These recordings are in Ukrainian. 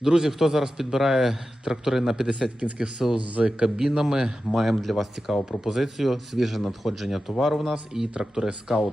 Друзі, хто зараз підбирає трактори на 50 кінських сил з кабінами, маємо для вас цікаву пропозицію. Свіже надходження товару в нас і трактори Scout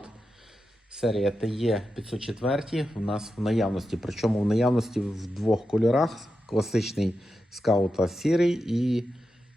серія TE 504 в нас в наявності. Причому в наявності в двох кольорах: класичний Scout сірий і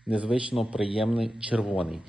незвично приємний червоний.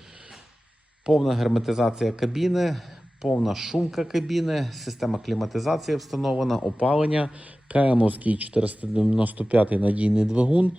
Повна герметизація кабіни, повна шумка кабіни, система кліматизації встановлена, опалення, КМовський 495 надійний двигун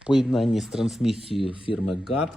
в поєднанні з трансмісією фірми GAT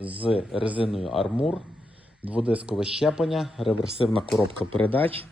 з резиною Armour, дводискове щеплення, реверсивна коробка передач.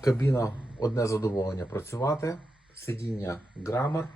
Кабіна одне задоволення працювати, сидіння Грамер,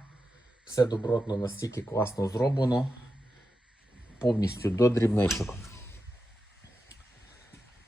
все добротно настільки класно зроблено повністю до дрібничок.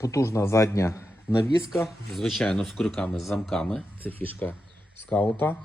Потужна задня навіска, звичайно, з крюками з замками. Це фішка скаута.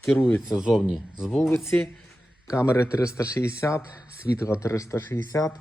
Керується зовні з вулиці. Камери 360, світла 360,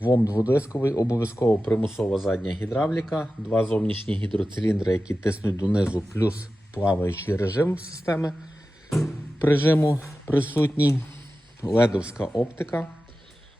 ВОМ дводисковий, обов'язково примусова задня гідравліка, два зовнішні гідроциліндри, які тиснуть донизу, плюс плаваючий режим системи прижиму присутній, ледовська оптика.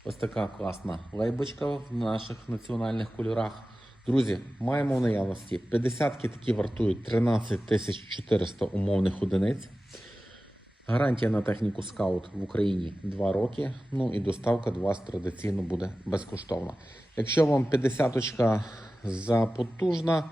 Ось така класна лейбочка в наших національних кольорах. Друзі, маємо в наявності 50-ки такі вартують 13 400 умовних одиниць. Гарантія на техніку скаут в Україні 2 роки. Ну і доставка до вас традиційно буде безкоштовна. Якщо вам 50-очка запотужна,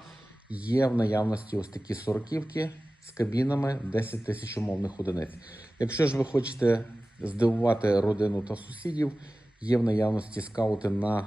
є в наявності ось такі сороківки з кабінами 10 тисяч умовних одиниць. Якщо ж ви хочете здивувати родину та сусідів, є в наявності скаути на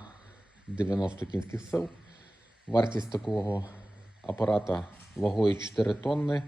90 кінських сил. Вартість такого апарата вагою 4 тонни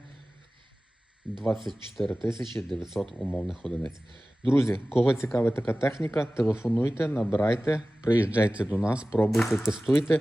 24 тисячі 900 умовних одиниць. Друзі, кого цікавить така техніка, телефонуйте, набирайте, приїжджайте до нас, пробуйте, тестуйте.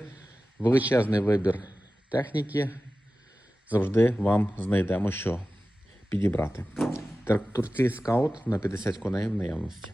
Величезний вибір техніки. Завжди вам знайдемо, що підібрати. Тракторці скаут на 50 коней в наявності.